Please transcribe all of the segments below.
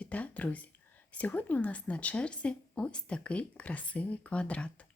Вітаю, друзі! Сьогодні у нас на черзі ось такий красивий квадрат.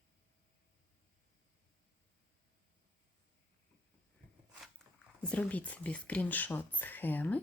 Зробіть собі скріншот схеми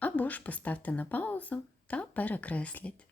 або ж поставте на паузу та перекресліть.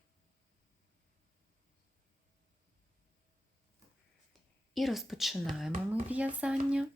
І розпочинаємо ми в'язання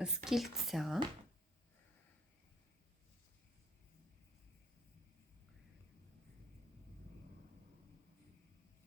з кільця.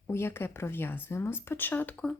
У яке пров'язуємо спочатку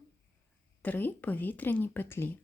три повітряні петлі.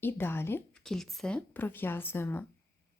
І далі в кільце пров'язуємо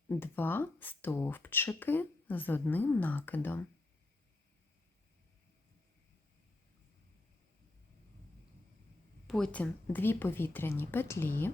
два стовпчики з одним накидом. Потім дві повітряні петлі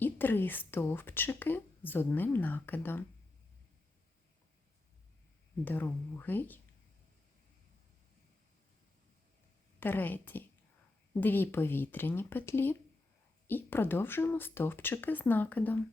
і три стовпчики з одним накидом другий, третій, дві повітряні петлі. І продовжуємо стовпчики з накидом.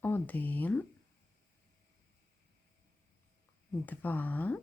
Один, два,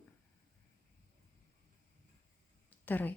три,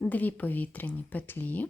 дві повітряні петлі.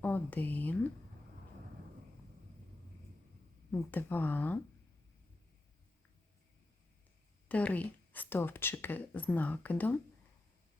Один, два, три. Стовпчики з накидом,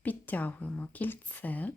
підтягуємо кільце,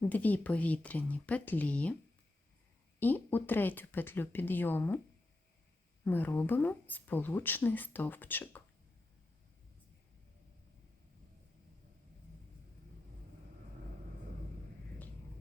дві повітряні петлі, і у третю петлю підйому ми робимо сполучний стовпчик.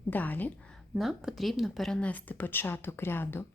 Далі нам потрібно перенести початок ряду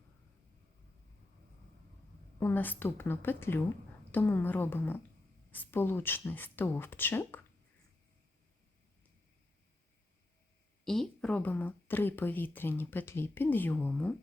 у наступну петлю, тому ми робимо сполучний стовпчик і робимо три повітряні петлі підйому.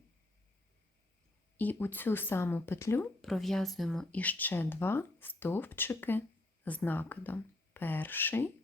І у цю саму петлю пров'язуємо іще два стовпчики з накидом. Перший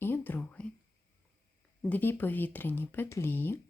і другий дві повітряні петлі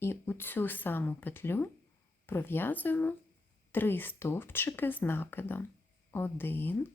і у цю саму петлю пров'язуємо три стовпчики з накидом. Один,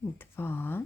два,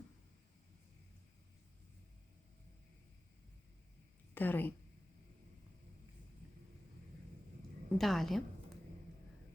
три. Далі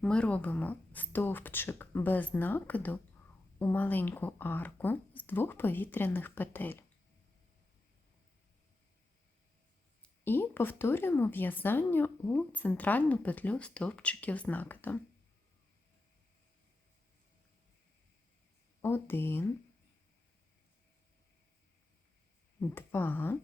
ми робимо стовпчик без накиду у маленьку арку з двох повітряних петель. І повторюємо в'язання у центральну петлю стовпчиків з накидом. Один, два,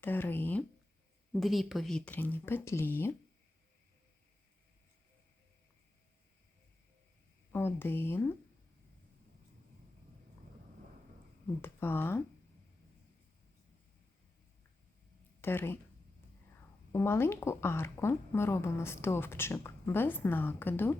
три, дві повітряні петлі, один, два, 3. У маленьку арку ми робимо стовпчик без накиду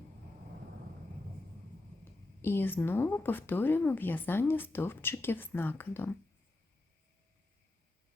і знову повторюємо в'язання стовпчиків з накидом.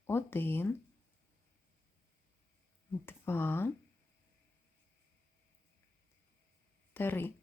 Один, два, три,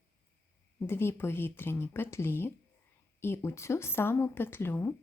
дві повітряні петлі і у цю саму петлю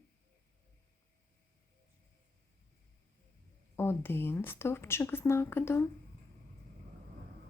один стовпчик з накидом,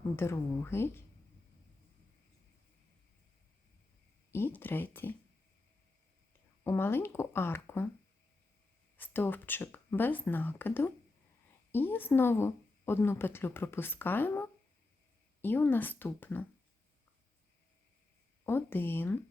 другий. І третій. У маленьку арку. Стовпчик без накиду. І знову одну петлю пропускаємо. І у наступну. Один,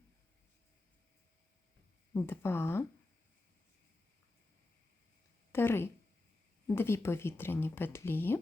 два, три дві повітряні петлі,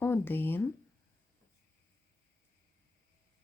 один,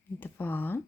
два,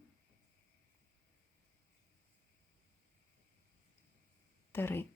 три.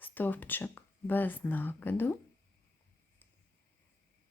Стовпчик без накиду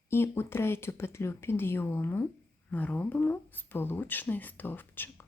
І у третю петлю підйому ми робимо сполучний стовпчик.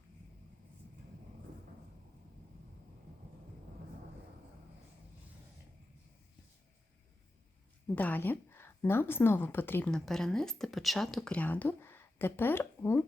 Далі нам знову потрібно перенести початок ряду тепер у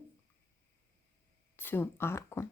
цю арку.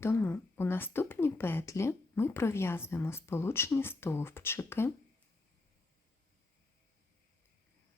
Тому у наступній петлі ми пров'язуємо сполучні стовпчики,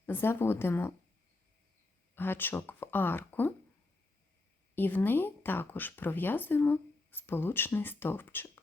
заводимо гачок в арку і в неї також пров'язуємо сполучний стовпчик.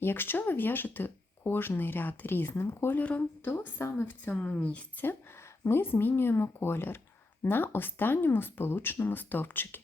Якщо ви в'яжете кожний ряд різним кольором, то саме в цьому місці ми змінюємо колір на останньому сполучному стовпчику.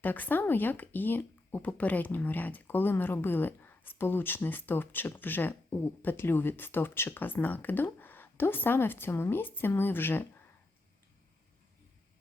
Так само, як і у попередньому ряді. Коли ми робили сполучний стовпчик вже у петлю від стовпчика з накидом, то саме в цьому місці ми вже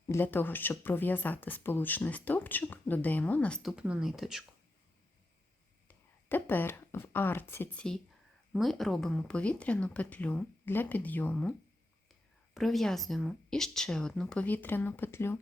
для того, щоб пров'язати сполучний стовпчик, додаємо наступну ниточку. Тепер в арці цій ми робимо повітряну петлю для підйому, пров'язуємо іще одну повітряну петлю,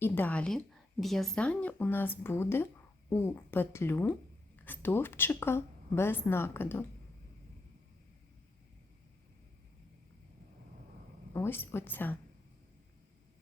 і далі в'язання у нас буде у петлю стовпчика без накиду. Ось оця.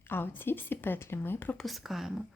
А оці всі петлі ми пропускаємо.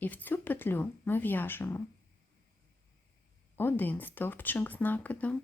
І в цю петлю ми в'яжемо один стовпчик з накидом,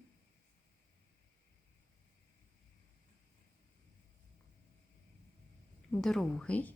другий,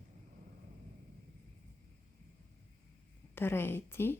третій,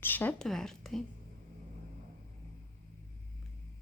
четвертий,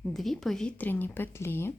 дві повітряні петлі,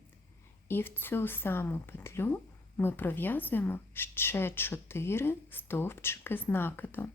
і в цю саму петлю ми пров'язуємо ще чотири стовпчики з накидом.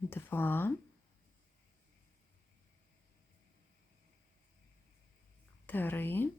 Два, три,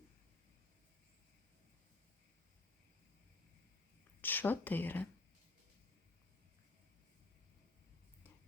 чотири.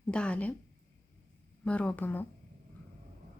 Далі ми робимо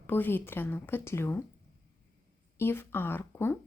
повітряну петлю і в арку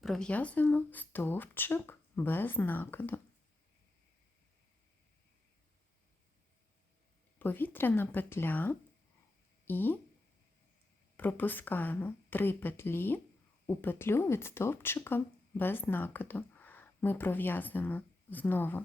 пров'язуємо стовпчик без накиду. Повітряна петля і пропускаємо три петлі у петлю від стовпчика без накиду. Ми пров'язуємо знову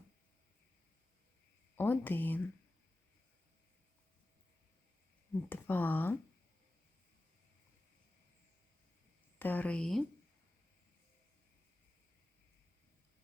один, два, три,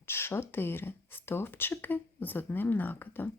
чотири стовпчики з одним накидом,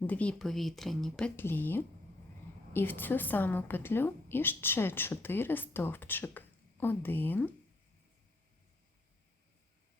дві повітряні петлі, і в цю саму петлю іще чотири стовпчики. Один,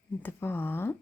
два,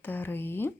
три,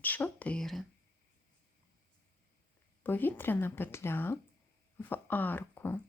чотири. Повітряна петля в арку,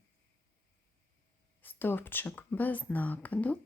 стовпчик без накиду,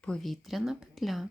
повітряна петля.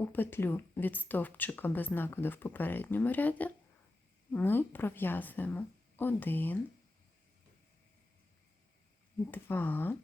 У петлю від стовпчика без накиду в попередньому ряді ми пров'язуємо. Один, два,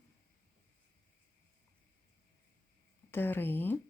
три,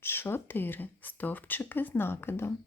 чотири. Стовпчики з накидом,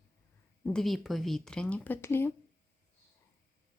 дві повітряні петлі,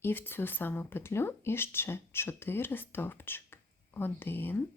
і в цю саму петлю іще чотири стовпчики. Один,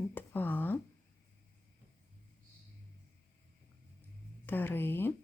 два, три,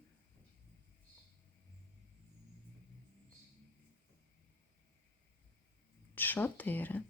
чотири.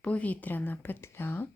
Повітряна петля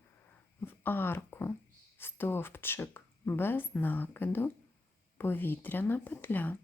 в арку, стовпчик без накиду, повітряна петля.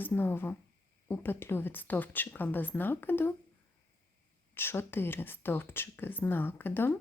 знову у петлю від стовпчика без накиду, 4 стовпчики з накидом.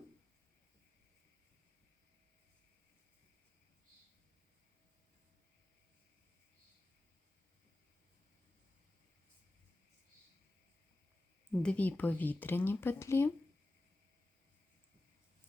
Дві повітряні петлі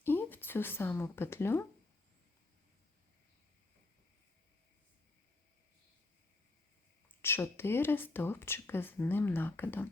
і в цю саму петлю чотири стовпчики з одним накидом.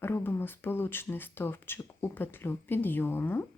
робимо сполучний стовпчик у петлю підйому,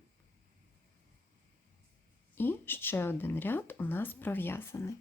і ще один ряд у нас пров'язаний.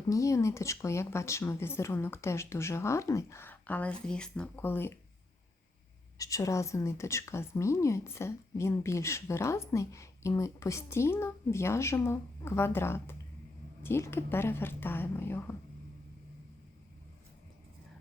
Однією ниточкою, як бачимо, візерунок теж дуже гарний, але, звісно, коли щоразу ниточка змінюється, він більш виразний, і ми постійно в'яжемо квадрат тільки перевертаємо його.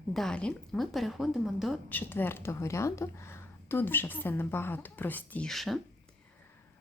Далі ми переходимо до четвертого ряду. Тут вже все набагато простіше.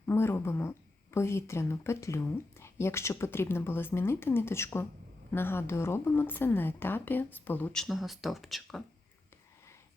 Ми робимо повітряну петлю. Якщо потрібно було змінити ниточку, нагадую, робимо це на етапі сполучного стовпчика.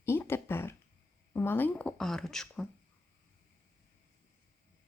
І тепер у маленьку арочку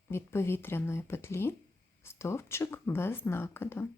від повітряної петлі стовпчик без накиду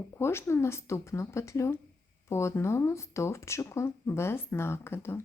у кожну наступну петлю по одному стовпчику без накиду.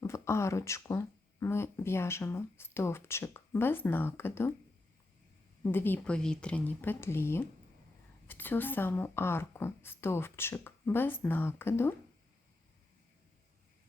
В арочку ми в'яжемо стовпчик без накиду, дві повітряні петлі, в цю саму арку стовпчик без накиду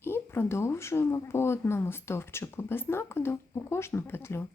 і продовжуємо по одному стовпчику без накиду у кожну петлю.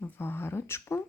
варочку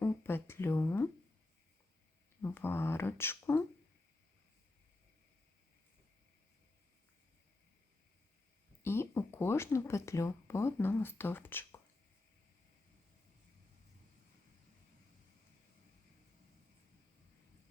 у петлю, варочку, і у кожну петлю по одному стовпчику.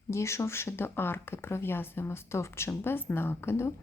Дійшовши до арки, пров'язуємо стовпчик без накиду,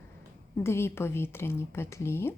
дві повітряні петлі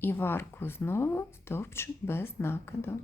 і в арку знову стовпчик без накиду.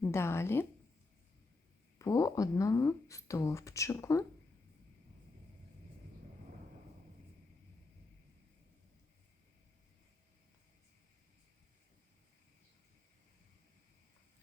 Далі по одному стовпчику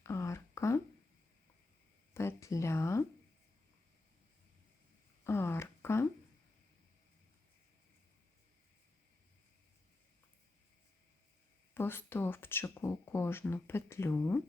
арка, петля, арка. по стовпчику кожну петлю,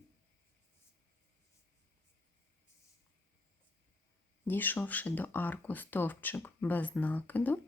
дійшовши до арку стовпчик без накиду,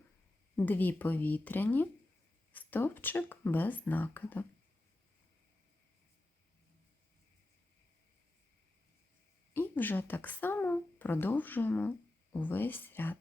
дві повітряні, стовпчик без накиду. І вже так само продовжуємо увесь ряд.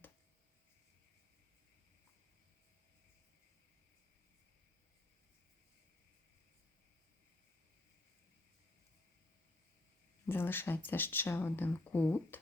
залишається ще один кут.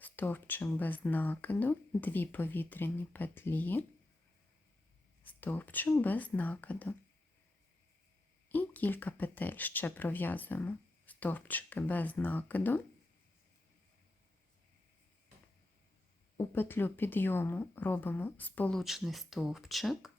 Стовпчик без накиду, дві повітряні петлі, стовпчик без накиду. І кілька петель ще пров'язуємо стовпчики без накиду. У петлю підйому робимо сполучний стовпчик.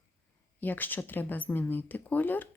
Якщо треба змінити колір,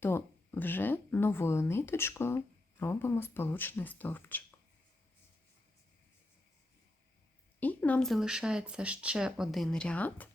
то вже новою ниточкою робимо сполучний стовпчик. І нам залишається ще один ряд.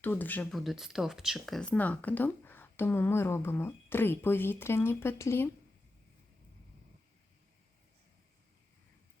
Тут вже будуть стовпчики з накидом, тому ми робимо три повітряні петлі.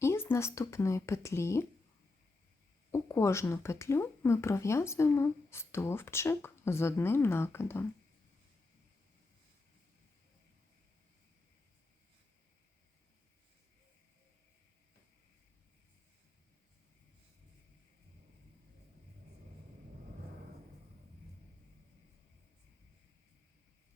І з наступної петлі у кожну петлю ми пров'язуємо стовпчик з одним накидом.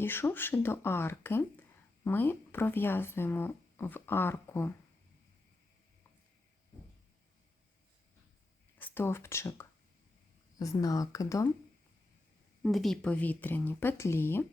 Дійшовши до арки, ми пров'язуємо в арку стовпчик з накидом, дві повітряні петлі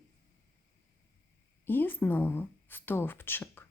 і знову стовпчик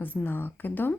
з накидом,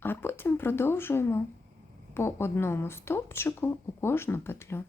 а потім продовжуємо по одному стовпчику у кожну петлю.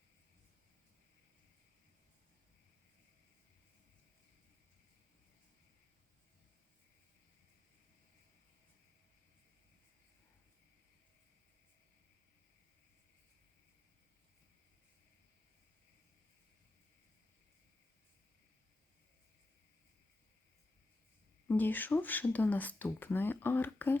Дійшовши до наступної арки,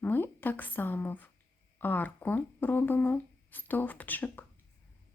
ми так само в арку робимо стовпчик,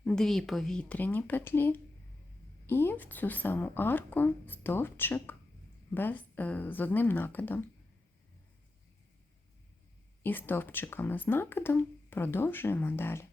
дві повітряні петлі і в цю саму арку стовпчик без, е, з одним накидом. І стовпчиками з накидом продовжуємо далі.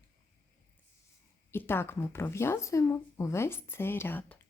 І так ми пров'язуємо увесь цей ряд.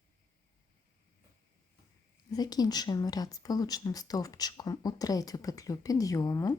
Закінчуємо ряд сполучним стовпчиком у третю петлю підйому,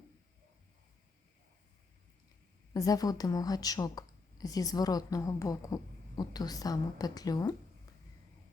заводимо гачок зі зворотного боку у ту саму петлю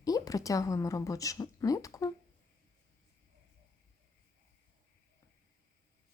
і протягуємо робочу нитку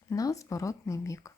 на зворотний бік.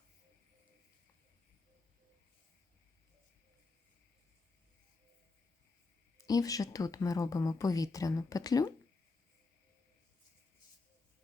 І вже тут ми робимо повітряну петлю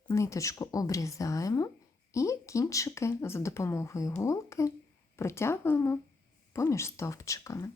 ниточку обрізаємо і кінчики за допомогою голки протягуємо поміж стовпчиками.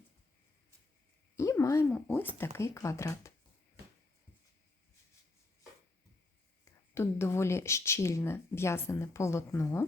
І маємо ось такий квадрат. Тут доволі щільне в'язане полотно.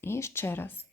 І ще раз,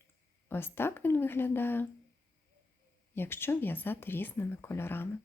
ось так він виглядає, якщо в'язати різними кольорами.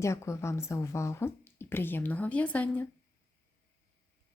Дякую вам за увагу і приємного в'язання!